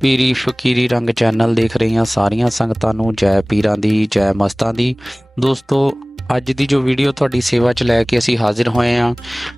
ਪੀਰੀ ਫਕੀਰੀ ਰੰਗ ਚੈਨਲ ਦੇਖ ਰਹੀਆਂ ਸਾਰੀਆਂ ਸੰਗਤਾਂ ਨੂੰ ਜੈ ਪੀਰਾਂ ਦੀ ਜੈ ਮਸਤਾਂ ਦੀ। ਦੋਸਤੋ ਅੱਜ ਦੀ ਜੋ ਵੀਡੀਓ ਤੁਹਾਡੀ ਸੇਵਾ 'ਚ ਲੈ ਕੇ ਅਸੀਂ ਹਾਜ਼ਰ ਹੋਏ ਹਾਂ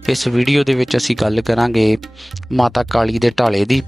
ਇਸ ਵੀਡੀਓ ਦੇ ਵਿੱਚ ਅਸੀਂ ਗੱਲ ਕਰਾਂਗੇ ਮਾਤਾ ਕਾਲੀ ਦੇ ਢਾਲੇ ਦੀ।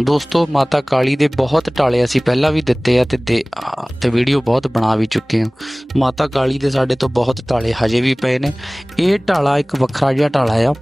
ਦੋਸਤੋ ਮਾਤਾ ਕਾਲੀ ਦੇ ਬਹੁਤ ਢਾਲੇ ਅਸੀਂ ਪਹਿਲਾਂ ਵੀ ਦਿੱਤੇ ਆ ਤੇ ਦੇ- ਆ, ਤੇ ਵੀਡੀਓ ਬਹੁਤ ਬਣਾ ਵੀ ਚੁੱਕੇ ਹਾਂ। ਮਾਤਾ ਕਾਲੀ ਦੇ ਸਾਡੇ ਤੋਂ ਬਹੁਤ ਢਾਲੇ ਹਜੇ ਵੀ ਪਏ ਨੇ। ਇਹ ਢਾਲਾ ਇੱਕ ਵੱਖਰਾ ਜਿਹਾ ਢਾਲਾ ਆ।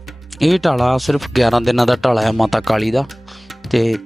ਇਹ ਢਾਲਾ ਸਿਰਫ 11 ਦਿਨਾਂ ਦਾ ਢਾਲਾ ਹੈ ਮਾਤਾ ਕਾਲੀ ਦਾ ਤੇ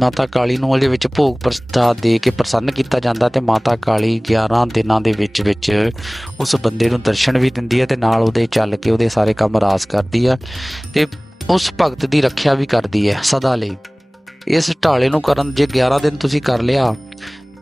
ਮਾਤਾ ਕਾਲੀ ਨੂੰ ਉਹਦੇ ਵਿੱਚ ਭੋਗ ਪ੍ਰਸਾਦ ਦੇ ਕੇ ਪ੍ਰਸੰਨ ਕੀਤਾ ਜਾਂਦਾ ਤੇ ਮਾਤਾ ਕਾਲੀ 11 ਦਿਨਾਂ ਦੇ ਵਿੱਚ ਵਿੱਚ ਉਸ ਬੰਦੇ ਨੂੰ ਦਰਸ਼ਨ ਵੀ ਦਿੰਦੀ ਹੈ ਤੇ ਨਾਲ ਉਹਦੇ ਚੱਲ ਕੇ ਉਹਦੇ ਸਾਰੇ ਕੰਮ ਰਾਸ ਕਰਦੀ ਆ ਤੇ ਉਸ ਭਗਤ ਦੀ ਰੱਖਿਆ ਵੀ ਕਰਦੀ ਹੈ ਸਦਾ ਲਈ। ਇਸ ਢਾਲੇ ਨੂੰ ਕਰਨ ਜੇ 11 ਦਿਨ ਤੁਸੀਂ ਕਰ ਲਿਆ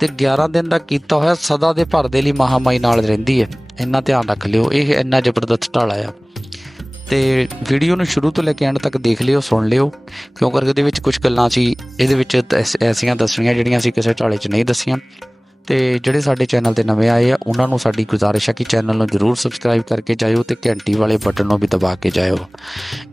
ਤੇ 11 ਦਿਨ ਦਾ ਕੀਤਾ ਹੋਇਆ ਸਦਾ ਦੇ ਭਰ ਦੇ ਲਈ ਮਹਾਮਾਈ ਨਾਲ ਰਹਿੰਦੀ ਹੈ। ਇੰਨਾ ਧਿਆਨ ਰੱਖ ਲਿਓ, ਇਹ ਇੰਨਾ ਜ਼ਬਰਦਸਤ ਢਾਲਾ ਆ। ਤੇ ਵੀਡੀਓ ਨੂੰ ਸ਼ੁਰੂ ਤੋਂ ਲੈ ਕੇ ਐਂਡ ਤੱਕ ਦੇਖ ਲਿਓ, ਸੁਣ ਲਿਓ, ਕਿਉਂ ਕਰਕੇ ਇਹਦੇ ਵਿੱਚ ਕੁਝ ਗੱਲਾਂ ਸੀ, ਇਹਦੇ ਵਿੱਚ ਤਾਂ ਐਸੀਆਂ ਦੱਸਣੀਆਂ ਜਿਹੜੀਆਂ ਅਸੀਂ ਕਿਸੇ ਢਾਲੇ 'ਚ ਨਹੀਂ ਦੱਸੀਆਂ। ਤੇ ਜਿਹੜੇ ਸਾਡੇ ਚੈਨਲ ਤੇ ਨਵੇਂ ਆਏ ਆ, ਉਹਨਾਂ ਨੂੰ ਸਾਡੀ ਗੁਜ਼ਾਰਿਸ਼ ਹੈ ਕਿ ਚੈਨਲ ਨੂੰ ਜਰੂਰ ਸਬਸਕ੍ਰਾਈਬ ਕਰਕੇ ਜਾਇਓ ਤੇ ਘੰਟੀ ਵਾਲੇ ਬਟਨ ਨੂੰ ਵੀ ਦਬਾ ਕੇ ਜਾਇਓ।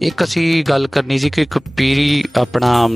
ਇੱਕ ਅਸੀਂ ਗੱਲ ਕਰਨੀ ਸੀ ਕਿ ਇੱਕ ਪੀਰੀ, ਆਪਣਾ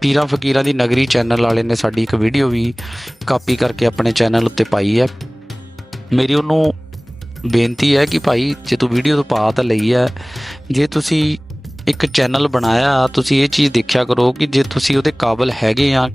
ਪੀਰਾਂ ਫਕੀਰਾਂ ਦੀ ਨਗਰੀ ਚੈਨਲ ਵਾਲੇ ਨੇ ਸਾਡੀ ਇੱਕ ਵੀਡੀਓ ਵੀ ਕਾਪੀ ਕਰਕੇ ਆਪਣੇ ਚੈਨਲ ਉੱਤੇ ਪਾਈ ਹੈ। ਮੇਰੀ ਉਹਨੂੰ ਬੇਨਤੀ ਹੈ ਕਿ ਭਾਈ, ਜੇ ਤੂੰ ਵੀਡੀਓ ਤੋਂ ਪਾ ਤਾਂ ਲਈ ਹੈ, ਜੇ ਤੁਸੀਂ ਇੱਕ ਚੈਨਲ ਬਣਾਇਆ, ਤੁਸੀਂ ਇਹ ਚੀਜ਼ ਦੇਖਿਆ ਕਰੋ ਕਿ ਜੇ ਤੁਸੀਂ ਉਹਦੇ ਕਾਬਿਲ ਹੈਗੇ ਆ,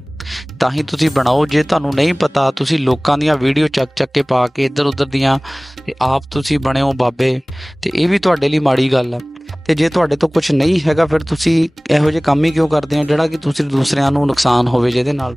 ਤਾਂ ਹੀ ਤੁਸੀਂ ਬਣਾਓ। ਜੇ ਤੁਹਾਨੂੰ ਨਹੀਂ ਪਤਾ, ਤੁਸੀਂ ਲੋਕਾਂ ਦੀਆਂ ਵੀਡੀਓ ਚੱਕ ਚੱਕ ਕੇ ਪਾ ਕੇ ਇੱਧਰ ਉੱਧਰ ਦੀਆਂ, ਤੇ ਆਪ ਤੁਸੀਂ ਬਣੇ ਹੋ ਬਾਬੇ, ਤੇ ਇਹ ਵੀ ਤੁਹਾਡੇ ਲਈ ਮਾੜੀ ਗੱਲ ਆ। ਤੇ ਜੇ ਤੁਹਾਡੇ ਤੋਂ ਕੁਝ ਨਹੀਂ ਹੈਗਾ, ਫਿਰ ਤੁਸੀਂ ਇਹੋ ਜਿਹੇ ਕੰਮ ਹੀ ਕਿਉਂ ਕਰਦੇ ਹੋ ਜਿਹੜਾ ਕਿ ਤੁਸੀਂ ਦੂਸਰਿਆਂ ਨੂੰ ਨੁਕਸਾਨ ਹੋਵੇ ਜਿਹਦੇ ਨਾਲ?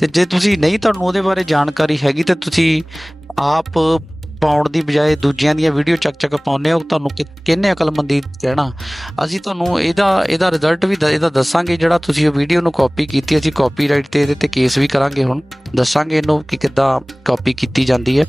ਤੇ ਜੇ ਤੁਸੀਂ ਨਹੀਂ ਤੁਹਾਨੂੰ ਉਹਦੇ ਬਾਰੇ ਜਾਣਕਾਰੀ ਹੈਗੀ, ਤੇ ਤੁਸੀਂ ਆਪ ਪਾਉਣ ਦੀ ਬਜਾਏ ਦੂਜਿਆਂ ਦੀਆਂ ਵੀਡੀਓ ਚੱਕ ਚੱਕ ਪਾਉਂਦੇ ਹੋ, ਤੁਹਾਨੂੰ ਕਿ- ਕਿਹਨੇ ਅਕਲਮੰਦੀ ਕਹਿਣਾ। ਅਸੀਂ ਤੁਹਾਨੂੰ ਇਹਦਾ ਇਹਦਾ ਰਿਜ਼ਲਟ ਵੀ ਦ- ਇਹਦਾ ਦੱਸਾਂਗੇ, ਜਿਹੜਾ ਤੁਸੀਂ ਉਹ ਵੀਡੀਓ ਨੂੰ ਕਾਪੀ ਕੀਤੀ, ਅਸੀਂ ਕਾਪੀਰਾਈਟ ਤੇ ਇਹਦੇ ਤੇ ਕੇਸ ਵੀ ਕਰਾਂਗੇ ਹੁਣ। ਦੱਸਾਂਗੇ ਇਹਨੂੰ ਕਿ ਕਿੱਦਾਂ ਕਾਪੀ ਕੀਤੀ ਜਾਂਦੀ ਹੈ।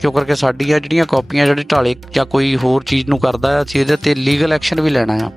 ਕਿਉਂ ਕਰਕੇ ਸਾਡੀਆਂ ਜਿਹੜੀਆਂ ਕਾਪੀਆਂ ਜਿਹੜੇ ਢਾਲੇ ਜਾਂ ਕੋਈ ਹੋਰ ਚੀਜ਼ ਨੂੰ ਕਰਦਾ ਹੈ, ਅਸੀਂ ਇਹਦੇ ਤੇ ਲੀਗਲ ਐਕਸ਼ਨ ਵੀ ਲੈਣਾ ਆ।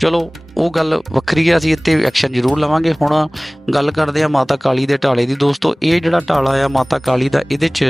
ਚਲੋ, ਉਹ ਗੱਲ ਵੱਖਰੀ ਆ, ਅਸੀਂ ਇੱਥੇ ਐਕਸ਼ਨ ਜ਼ਰੂਰ ਲਵਾਂਗੇ। ਹੁਣ ਗੱਲ ਕਰਦੇ ਆ ਮਾਤਾ ਕਾਲੀ ਦੇ ਢਾਲੇ ਦੀ। ਦੋਸਤੋ, ਇਹ ਜਿਹੜਾ ਢਾਲਾ ਆ ਮਾਤਾ ਕਾਲੀ ਦਾ, ਇਹਦੇ 'ਚ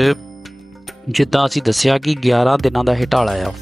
ਜਿੱਦਾਂ ਅਸੀਂ ਦੱਸਿਆ ਕਿ 11 ਦਿਨਾਂ ਦਾ ਇਹ ਆ।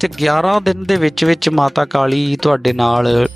ਤੇ 11 ਦਿਨ ਦੇ ਵਿੱਚ ਵਿੱਚ ਮਾਤਾ ਕਾਲੀ ਤੁਹਾਡੇ ਨਾਲ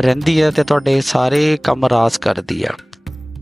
ਰਹਿੰਦੀ ਹੈ ਤੇ ਤੁਹਾਡੇ ਸਾਰੇ ਕੰਮ ਰਾਸ ਕਰਦੀ ਆ।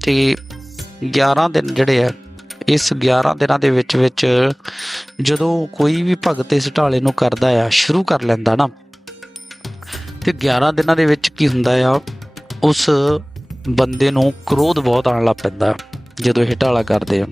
ਤੇ 11 ਦਿਨ ਜਿਹੜੇ ਆ, ਇਸ 11 ਦਿਨਾਂ ਦੇ ਵਿੱਚ ਵਿੱਚ ਜਦੋਂ ਕੋਈ ਵੀ ਭਗਤ ਇਸ ਢਾਲੇ ਨੂੰ ਕਰਦਾ ਆ, ਸ਼ੁਰੂ ਕਰ ਲੈਂਦਾ ਨਾ, ਤੇ 11 ਦਿਨਾਂ ਦੇ ਵਿੱਚ ਕੀ ਹੁੰਦਾ ਆ, ਉਸ ਬੰਦੇ ਨੂੰ ਕ੍ਰੋਧ ਬਹੁਤ ਆਉਣ ਲੱਗ ਪੈਂਦਾ ਜਦੋਂ ਇਹ ਢਾਲਾ ਕਰਦੇ ਆ।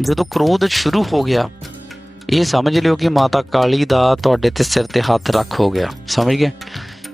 ਜਦੋਂ ਕ੍ਰੋਧ ਸ਼ੁਰੂ ਹੋ ਗਿਆ, ਇਹ ਸਮਝ ਲਿਓ ਕਿ ਮਾਤਾ ਕਾਲੀ ਦਾ ਤੁਹਾਡੇ ਤੇ ਸਿਰ ਤੇ ਹੱਥ ਰੱਖ ਹੋ ਗਿਆ। ਸਮਝ ਗਏ?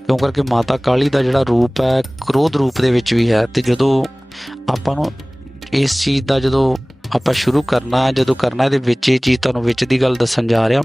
ਕਿਉਂ? ਕਰਕੇ ਮਾਤਾ ਕਾਲੀ ਦਾ ਜਿਹੜਾ ਰੂਪ ਹੈ, ਕ੍ਰੋਧ ਰੂਪ ਦੇ ਵਿੱਚ ਵੀ ਹੈ। ਤੇ ਜਦੋਂ ਆਪਾਂ ਨੂੰ ਇਸ ਚੀਜ਼ ਦਾ ਜਦੋਂ ਆਪਾਂ ਸ਼ੁਰੂ ਕਰਨਾ ਹੈ, ਜਦੋਂ ਕਰਨਾ ਇਹਦੇ ਵਿੱਚ ਇਹ ਚੀਜ਼ ਤੁਹਾਨੂੰ ਵਿੱਚ ਦੀ ਗੱਲ ਦੱਸਣ ਜਾ ਰਿਹਾ।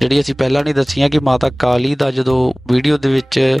ਜਿਹੜੀ ਅਸੀਂ ਪਹਿਲਾਂ ਨਹੀਂ ਦੱਸੀਆਂ ਕਿ ਮਾਤਾ ਕਾਲੀ ਦਾ ਜਦੋਂ ਵੀਡੀਓ ਦੇ ਵਿੱਚ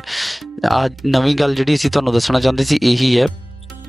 ਆ, ਨਵੀਂ ਗੱਲ ਜਿਹੜੀ ਅਸੀਂ ਤੁਹਾਨੂੰ ਦੱਸਣਾ ਚਾਹੁੰਦੇ ਸੀ, ਇਹੀ ਹੈ।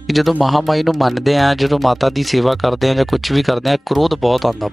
ਕਿ ਜਦੋਂ ਮਹਾਮਾਈ ਨੂੰ ਮੰਨਦੇ ਆ, ਜਦੋਂ ਮਾਤਾ ਦੀ ਸੇਵਾ ਕਰਦੇ ਆ ਜਾਂ ਕੁਝ ਵੀ ਕਰਦੇ ਆ, ਕ੍ਰੋਧ ਬਹੁਤ ਆਉਂਦਾ।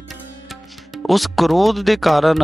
ਉਸ ਕ੍ਰੋਧ ਦੇ ਕਾਰਨ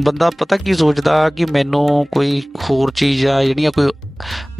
ਬੰਦਾ ਪਤਾ ਕੀ ਸੋਚਦਾ ਕਿ ਮੈਨੂੰ ਕੋਈ ਹੋਰ ਚੀਜ਼ ਆ ਜਿਹੜੀਆਂ ਕੋਈ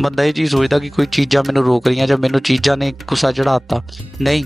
ਬੰਦਾ ਇਹ ਚੀਜ਼ ਸੋਚਦਾ ਕਿ ਕੋਈ ਚੀਜ਼ਾਂ ਮੈਨੂੰ ਰੋਕ ਰਹੀਆਂ ਜਾਂ ਮੈਨੂੰ ਚੀਜ਼ਾਂ ਨੇ ਗੁੱਸਾ ਚੜਾਤਾ ਨਹੀਂ,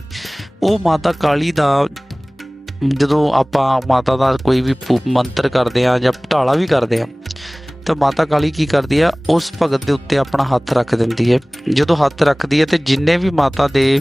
ਉਹ ਮਾਤਾ ਕਾਲੀ ਦਾ ਜਦੋਂ ਆਪਾਂ ਮਾਤਾ ਦਾ ਕੋਈ ਵੀ ਪੂ- ਮੰਤਰ ਕਰਦੇ ਆ ਜਾਂ ਢਾਲਾ ਵੀ ਕਰਦੇ ਆ ਤਾਂ ਮਾਤਾ ਕਾਲੀ ਕੀ ਕਰਦੀ ਆ? ਉਸ ਭਗਤ ਦੇ ਉੱਤੇ ਆਪਣਾ ਹੱਥ ਰੱਖ ਦਿੰਦੀ ਹੈ। ਜਦੋਂ ਹੱਥ ਰੱਖਦੀ ਹੈ ਤੇ ਜਿੰਨੇ ਵੀ ਮਾਤਾ ਦੇ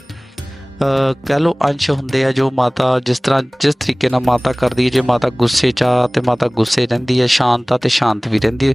ਕਹਿ ਲੋ ਅੰਸ਼ ਹੁੰਦੇ ਆ, ਜੋ ਮਾਤਾ ਜਿਸ ਤਰ੍ਹਾਂ, ਜਿਸ ਤਰੀਕੇ ਨਾਲ ਮਾਤਾ ਕਰਦੀ ਹੈ, ਜੇ ਮਾਤਾ ਗੁੱਸੇ 'ਚ ਆ ਤੇ ਮਾਤਾ ਗੁੱਸੇ ਰਹਿੰਦੀ ਹੈ, ਸ਼ਾਂਤ ਆ ਤੇ ਸ਼ਾਂਤ ਵੀ ਰਹਿੰਦੀ ਹੈ,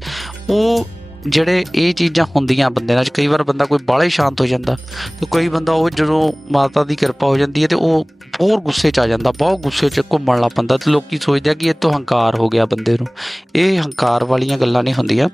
ਉਹ ਜਿਹੜੇ ਇਹ ਚੀਜ਼ਾਂ ਹੁੰਦੀਆਂ ਬੰਦੇ ਨਾਲ, ਕਈ ਵਾਰ ਬੰਦਾ ਕੋਈ ਬਾਹਲਾ ਹੀ ਸ਼ਾਂਤ ਹੋ ਜਾਂਦਾ। ਤੇ ਕੋਈ ਬੰਦਾ ਉਹ ਜਦੋਂ ਮਾਤਾ ਦੀ ਕਿਰਪਾ ਹੋ ਜਾਂਦੀ ਹੈ ਤੇ ਉਹ ਹੋਰ ਗੁੱਸੇ 'ਚ ਆ ਜਾਂਦਾ, ਬਹੁਤ ਗੁੱਸੇ 'ਚ ਘੁੰਮਣ ਲੱਗ ਪੈਂਦਾ ਤੇ ਲੋਕੀ ਸੋਚਦੇ ਆ ਕਿ ਇਹ ਤੋਂ ਹੰਕਾਰ ਹੋ ਗਿਆ ਬੰਦੇ ਨੂੰ। ਇਹ ਹੰਕਾਰ ਵਾਲੀਆਂ ਗੱਲਾਂ ਨਹੀਂ ਹੁੰਦੀਆਂ।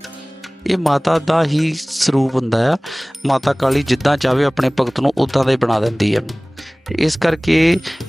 ਇਹ ਮਾਤਾ ਦਾ ਹੀ ਸਰੂਪ ਹੁੰਦਾ ਆ। ਮਾਤਾ ਕਾਲੀ ਜਿੱਦਾਂ ਚਾਵੇ ਆਪਣੇ ਭਗਤ ਨੂੰ ਉਦਾਂ ਦਾ ਹੀ ਬਣਾ ਦਿੰਦੀ ਹੈ ਇਸ ਕਰਕੇ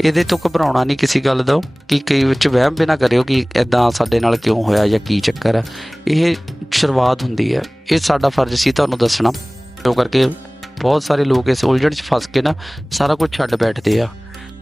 ਇਹਦੇ ਤੋਂ ਘਬਰਾਉਣਾ ਨਹੀਂ ਕਿਸੇ ਗੱਲ ਦਾ ਕਿ ਕਈ ਵਿੱਚ ਵਹਿਮ ਵੀ ਨਾ ਕਰਿਓ ਕਿ ਐਦਾਂ ਸਾਡੇ ਨਾਲ ਕਿਉਂ ਹੋਇਆ ਜਾਂ ਕੀ ਚੱਕਰ ਹੈ ਇਹ ਸ਼ੁਰੂਆਤ ਹੁੰਦੀ ਹੈ ਇਹ ਸਾਡਾ ਫਰਜ਼ ਸੀ ਤੁਹਾਨੂੰ ਦੱਸਣਾ। ਕਿਉਂ ਕਰਕੇ ਬਹੁਤ ਸਾਰੇ ਲੋਕ ਇਸ ਉਲਝਣ 'ਚ ਫਸ ਕੇ ਨਾ ਸਾਰਾ ਕੁਝ ਛੱਡ ਬੈਠਦੇ ਆ।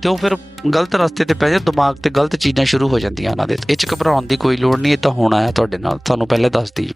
ਤੇ ਉਹ ਫਿਰ ਗਲਤ ਰਸਤੇ ਤੇ ਪੈ ਜਾਂਦੇ ਦਿਮਾਗ ਤੇ ਗਲਤ ਚੀਜ਼ਾਂ ਸ਼ੁਰੂ ਹੋ ਜਾਂਦੀਆਂ ਉਹਨਾਂ ਦੇ। ਇਹ 'ਚ ਘਬਰਾਉਣ ਦੀ ਕੋਈ ਲੋੜ ਨਹੀਂ, ਇਹ ਤਾਂ ਹੋਣਾ ਹੈ ਤੁਹਾਡੇ ਨਾਲ। ਤੁਹਾਨੂੰ ਪਹਿਲੇ ਦੱਸਦੀ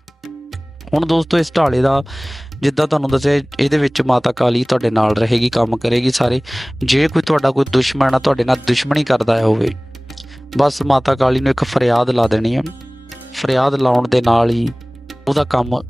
ਹੁਣ ਦੋਸਤੋ, ਇਸ ਢਾਲੇ ਦਾ ਜਿੱਦਾਂ ਤੁਹਾਨੂੰ ਦੱਸਿਆ, ਇਹਦੇ ਵਿੱਚ ਮਾਤਾ ਕਾਲੀ ਤੁਹਾਡੇ ਨਾਲ ਰਹੇਗੀ, ਕੰਮ ਕਰੇਗੀ ਸਾਰੇ। ਜੇ ਕੋਈ ਤੁਹਾਡਾ ਕੋਈ ਦੁਸ਼ਮਣ ਆ, ਤੁਹਾਡੇ ਨਾਲ ਦੁਸ਼ਮਣੀ ਕਰਦਾ ਹੋਵੇ, ਬਸ ਮਾਤਾ ਕਾਲੀ ਨੂੰ ਇੱਕ ਫਰਿਆਦ ਲਾ ਦੇਣੀ ਹੈ ਫਰਿਆਦ ਲਾਉਣ ਦੇ ਨਾਲ ਹੀ ਉਹਦਾ ਕੰਮ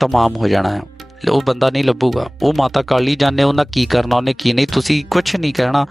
ਤਮਾਮ ਹੋ ਜਾਣਾ ਹੈ ਉਹ ਬੰਦਾ ਨਹੀਂ ਲੱਭੂਗਾ। ਉਹ ਮਾਤਾ ਕਾਲੀ ਜਾਣੇ, ਉਹਨਾਂ ਕੀ ਕਰਨਾ, ਉਹਨੇ ਕੀ ਨਹੀਂ, ਤੁਸੀਂ ਕੁਝ ਨਹੀਂ ਕਹਿਣਾ।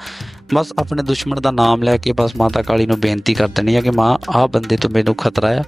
ਬਸ ਆਪਣੇ ਦੁਸ਼ਮਣ ਦਾ ਨਾਮ ਲੈ ਕੇ ਬਸ ਮਾਤਾ ਕਾਲੀ ਨੂੰ ਬੇਨਤੀ ਕਰ ਦੇਣੀ ਹੈ ਕਿ ਮਾਂ, ਆਹ ਬੰਦੇ ਤੋਂ ਮੈਨੂੰ ਖਤਰਾ ਆ।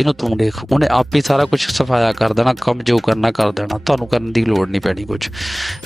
ਇਹਨੂੰ ਤੂੰ ਦੇਖ, ਉਹਨੇ ਆਪ ਹੀ ਸਾਰਾ ਕੁਝ ਸਫਾਇਆ ਕਰ ਦੇਣਾ, ਕੰਮ ਜੋ ਕਰਨਾ ਕਰ ਦੇਣਾ। ਤੁਹਾਨੂੰ ਕਰਨ ਦੀ ਲੋੜ ਨਹੀਂ ਪੈਣੀ ਕੁਝ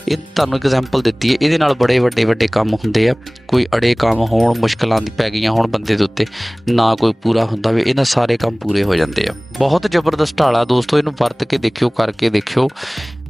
ਇਹ ਤੁਹਾਨੂੰ ਐਗਜ਼ਾਮਪਲ ਦਿੱਤੀ ਹੈ। ਇਹਦੇ ਨਾਲ ਬੜੇ ਵੱਡੇ ਵੱਡੇ ਕੰਮ ਹੁੰਦੇ ਆ। ਕੋਈ ਅੜੇ ਕੰਮ ਹੋਣ, ਮੁਸ਼ਕਲਾਂ ਦੀ ਪੈ ਗਈਆਂ ਹੋਣ ਬੰਦੇ ਦੇ ਉੱਤੇ, ਨਾ ਕੋਈ ਪੂਰਾ ਹੁੰਦਾ ਵੀ ਇਹਨਾਂ ਸਾਰੇ ਕੰਮ ਪੂਰੇ ਹੋ ਜਾਂਦੇ ਆ। ਬਹੁਤ ਜ਼ਬਰਦਸਤ ਢਾਲਾ ਦੋਸਤੋ, ਇਹਨੂੰ ਵਰਤ ਕੇ ਦੇਖਿਓ, ਕਰਕੇ ਦੇਖਿਓ।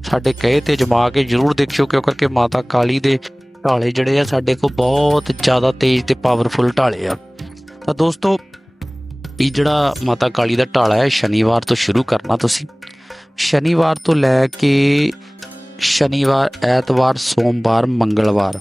ਸਾਡੇ ਕਹੇ ਤੇ ਜਮਾ ਕੇ ਜਰੂਰ ਦੇਖਿਓ, ਕਿਉਂ ਕਰਕੇ ਮਾਤਾ ਕਾਲੀ ਦੇ ਢਾਲੇ ਜਿਹੜੇ ਆ ਸਾਡੇ ਕੋਲ ਬਹੁਤ ਜ਼ਿਆਦਾ ਤੇਜ਼ ਤੇ ਪਾਵਰਫੁਲ ਢਾਲੇ ਆ। ਤਾਂ ਦੋਸਤੋ ਇਹ ਜਿਹੜਾ ਮਾਤਾ ਕਾਲੀ ਦਾ ਢਾਲਾ ਹੈ, ਸ਼ਨੀਵਾਰ ਤੋਂ ਸ਼ੁਰੂ ਕਰਨਾ ਤੁਸੀਂ। ਸ਼ਨੀਵਾਰ ਤੋਂ ਲੈ ਕੇ ਸ਼ਨੀਵਾਰ, ਐਤਵਾਰ, ਸੋਮਵਾਰ, ਮੰਗਲਵਾਰ।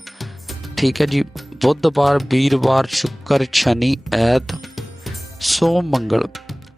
ਠੀਕ ਹੈ ਜੀ, ਬੁੱਧਵਾਰ, ਵੀਰਵਾਰ, ਸ਼ੁੱਕਰ, ਸ਼ਨੀ, ਐਤ, ਸੋਮ, ਮੰਗਲ।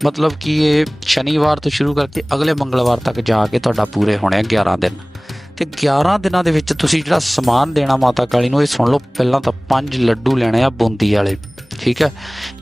ਮਤਲਬ ਕਿ ਇਹ ਸ਼ਨੀਵਾਰ ਤੋਂ ਸ਼ੁਰੂ ਕਰਕੇ ਅਗਲੇ ਮੰਗਲਵਾਰ ਤੱਕ ਜਾ ਕੇ ਤੁਹਾਡਾ ਪੂਰੇ ਹੋਣੇ ਆ 11 ਦਿਨ। ਤੇ 11 ਦਿਨਾਂ ਦੇ ਵਿੱਚ ਤੁਸੀਂ ਜਿਹੜਾ ਸਮਾਨ ਦੇਣਾ ਮਾਤਾ ਕਾਲੀ ਨੂੰ, ਇਹ ਸੁਣ ਲਓ, ਪਹਿਲਾਂ ਤਾਂ ਪੰਜ ਲੱਡੂ ਲੈਣੇ ਆ ਬੂੰਦੀ ਵਾਲੇ, ਠੀਕ ਹੈ?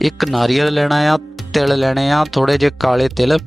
ਇੱਕ ਨਾਰੀਅਲ ਲੈਣਾ ਆ, ਤਿਲ ਲੈਣੇ ਆ ਥੋੜੇ ਜਿਹੇ ਕਾਲੇ ਤਿਲ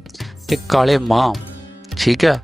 ਤੇ ਕਾਲੇ ਮਾਂ ਠੀਕ ਹੈ?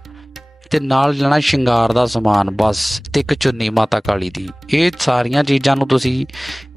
ਤੇ ਨਾਲ ਲੈਣਾ ਸ਼ਿੰਗਾਰ ਦਾ ਸਮਾਨ, ਬਸ, ਤੇ ਇੱਕ ਚੁੰਨੀ ਮਾਤਾ ਕਾਲੀ ਦੀ। ਇਹ ਸਾਰੀਆਂ ਚੀਜ਼ਾਂ ਨੂੰ ਤੁਸੀਂ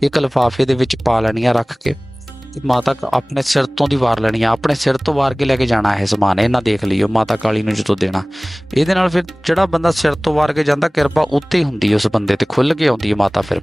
ਇੱਕ ਲਿਫਾਫੇ ਦੇ ਵਿੱਚ ਪਾ ਲੈਣੀਆਂ ਰੱਖ ਕੇ। ਤੇ ਮਾਤਾ ਆਪਣੇ ਸਿਰ ਤੋਂ ਦੀ ਵਾਰ ਲੈਣੀ ਆ, ਆਪਣੇ ਸਿਰ ਤੋਂ ਵਾਰ ਕੇ ਲੈ ਕੇ ਜਾਣਾ ਇਹ ਸਮਾਨ ਇਹ ਨਾ ਦੇਖ ਲਿਓ ਮਾਤਾ ਕਾਲੀ ਨੂੰ ਜਦੋਂ ਦੇਣਾ। ਇਹਦੇ ਨਾਲ ਫਿਰ ਜਿਹੜਾ ਬੰਦਾ ਸਿਰ ਤੋਂ ਵਾਰ ਕੇ ਜਾਂਦਾ, ਕਿਰਪਾ ਉੱਤੇ ਹੀ ਹੁੰਦੀ ਹੈ ਉਸ ਬੰਦੇ ਤੇ ਖੁੱਲ ਕੇ ਆਉਂਦੀ ਹੈ ਮਾਤਾ ਫਿਰ।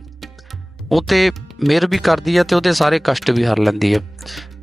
ਉਹ ਤੇ ਮਿਹਰ ਵੀ ਕਰਦੀ ਹੈ ਤੇ ਉਹਦੇ ਸਾਰੇ ਕਸ਼ਟ ਵੀ ਹਰ ਲੈਂਦੀ ਹੈ।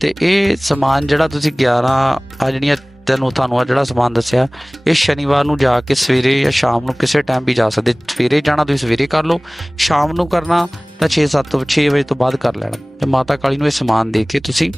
ਤੇ ਇਹ ਸਮਾਨ ਜਿਹੜਾ ਤੁਸੀਂ 11 ਆ ਜਿਹੜੀਆਂ ਤੈਨੂੰ ਤੁਹਾਨੂੰ ਆ ਜਿਹੜਾ ਸਮਾਨ ਦੱਸਿਆ, ਇਹ ਸ਼ਨੀਵਾਰ ਨੂੰ ਜਾ ਕੇ ਸਵੇਰੇ ਜਾਂ ਸ਼ਾਮ ਨੂੰ ਕਿਸੇ ਟਾਈਮ ਵੀ ਜਾ ਸਕਦੇ। ਸਵੇਰੇ ਜਾਣਾ, ਤੁਸੀਂ ਸਵੇਰੇ ਕਰ ਲਓ। ਸ਼ਾਮ ਨੂੰ ਕਰਨਾ, ਤਾਂ 6-7 6 ਵਜੇ ਤੋਂ ਬਾਅਦ ਕਰ ਲੈਣਾ। ਤੇ ਮਾਤਾ ਕਾਲੀ ਨੂੰ ਇਹ ਸਮਾਨ ਦੇ ਕੇ ਤੁਸੀਂ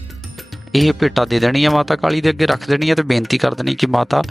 ਇਹ ਭੇਟਾ ਦੇ ਦੇਣੀ ਹੈ ਮਾਤਾ ਕਾਲੀ ਦੇ ਅੱਗੇ, ਰੱਖ ਦੇਣੀ ਹੈ ਤੇ ਬੇਨਤੀ ਕਰ ਦੇਣੀ ਕਿ ਮਾਤਾ,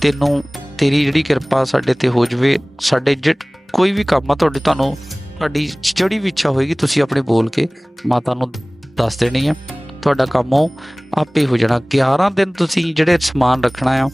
ਤੈਨੂੰ ਤੇਰੀ ਜਿਹੜੀ ਕਿਰਪਾ ਸਾਡੇ ਤੇ ਹੋ ਜਵੇ, ਸਾਡੇ ਜਿ ਕੋਈ ਵੀ ਕੰਮ ਆ, ਤੁਹਾਡੇ ਤੁਹਾਨੂੰ, ਤੁਹਾਡੀ ਜਿਹੜੀ ਵੀ ਇੱਛਾ ਹੋਏਗੀ, ਤੁਸੀਂ ਆਪਣੇ ਬੋਲ ਕੇ ਮਾਤਾ ਨੂੰ ਦੱਸ ਦੇਣੀ ਹੈ ਤੁਹਾਡਾ ਕੰਮ ਉਹ ਆਪੇ ਹੋ ਜਾਣਾ। 11 ਦਿਨ ਤੁਸੀਂ ਜਿਹੜੇ ਸਮਾਨ ਰੱਖਣਾ ਆ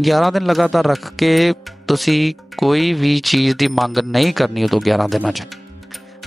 11 ਦਿਨ ਲਗਾਤਾਰ ਰੱਖ ਕੇ ਤੁਸੀਂ ਕੋਈ ਵੀ ਚੀਜ਼ ਦੀ ਮੰਗ ਨਹੀਂ ਕਰਨੀ ਉਦੋਂ 11 ਦਿਨਾਂ 'ਚ।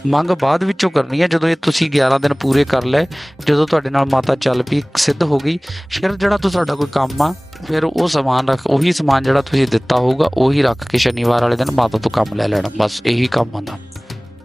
ਮੰਗ ਬਾਅਦ ਵਿੱਚੋਂ ਕਰਨੀ ਹੈ ਜਦੋਂ ਇਹ ਤੁਸੀਂ 11 ਦਿਨ ਪੂਰੇ ਕਰ ਲਏ, ਜਦੋਂ ਤੁਹਾਡੇ ਨਾਲ ਮਾਤਾ ਚੱਲ ਪਈ, ਸਿੱਧ ਹੋ ਗਈ, ਫਿਰ ਜਿਹੜਾ ਤੁ- ਤੁਹਾਡਾ ਕੋਈ ਕੰਮ ਆ, ਫਿਰ ਉਹ ਸਮਾਨ ਰੱਖ, ਉਹੀ ਸਮਾਨ ਜਿਹੜਾ ਤੁਸੀਂ ਦਿੱਤਾ ਹੋਊਗਾ, ਉਹੀ ਰੱਖ ਕੇ ਸ਼ਨੀਵਾਰ ਵਾਲੇ ਦਿਨ ਮਾਤਾ ਤੋਂ ਕੰਮ ਲੈ ਲੈਣਾ, ਬਸ ਇਹੀ ਕੰਮ ਹੁੰਦਾ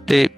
ਤੇ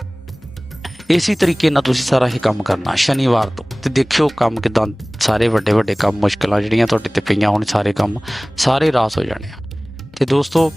ਇਸੇ ਤਰੀਕੇ ਨਾਲ ਤੁਸੀਂ ਸਾਰਾ ਇਹ ਕੰਮ ਕਰਨਾ, ਸ਼ਨੀਵਾਰ ਤੋਂ। ਤੇ ਦੇਖਿਓ ਕੰਮ ਕਿਦਾਂ, ਸਾਰੇ ਵੱਡੇ ਵੱਡੇ ਕੰਮ ਮੁਸ਼ਕਲਾਂ ਜਿਹੜੀਆਂ ਤੁਹਾਡੇ ਤੇ ਪਈਆਂ ਹੋਣ, ਸਾਰੇ ਕੰਮ ਸਾਰੇ ਰਾਸ ਹੋ ਜਾਣੇ ਆ। ਤੇ ਦੋਸਤੋ,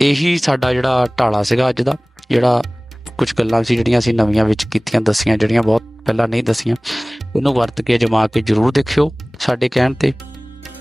ਇਹੀ ਸਾਡਾ ਜਿਹੜਾ ਢਾਲਾ ਸੀਗਾ ਅੱਜ ਦਾ, ਜਿਹੜਾ ਕੁਝ ਗੱਲਾਂ ਸੀ ਜਿਹੜੀਆਂ ਅਸੀਂ ਨਵੀਆਂ ਵਿੱਚ ਕੀਤੀਆਂ, ਦੱਸੀਆਂ, ਜਿਹੜੀਆਂ ਬਹੁਤ ਪਹਿਲਾਂ ਨਹੀਂ ਦੱਸੀਆਂ, ਉਹਨੂੰ ਵਰਤ ਕੇ ਜਮਾ ਕੇ ਜਰੂਰ ਦੇਖਿਓ ਸਾਡੇ ਕਹਿਣ ਤੇ।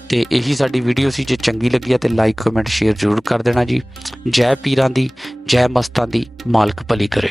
ਤੇ ਇਹੀ ਸਾਡੀ ਵੀਡੀਓ ਸੀ, ਜੇ ਚੰਗੀ ਲੱਗੀ ਹੈ ਤੇ ਲਾਈਕ ਕਮੈਂਟ ਸ਼ੇਅਰ ਜਰੂਰ ਕਰ ਦੇਣਾ ਜੀ। ਜੈ ਪੀਰਾਂ ਦੀ, ਜੈ ਮਸਤਾਂ ਦੀ ਮਾਲਕ ਭਲੀ ਕਰੇ।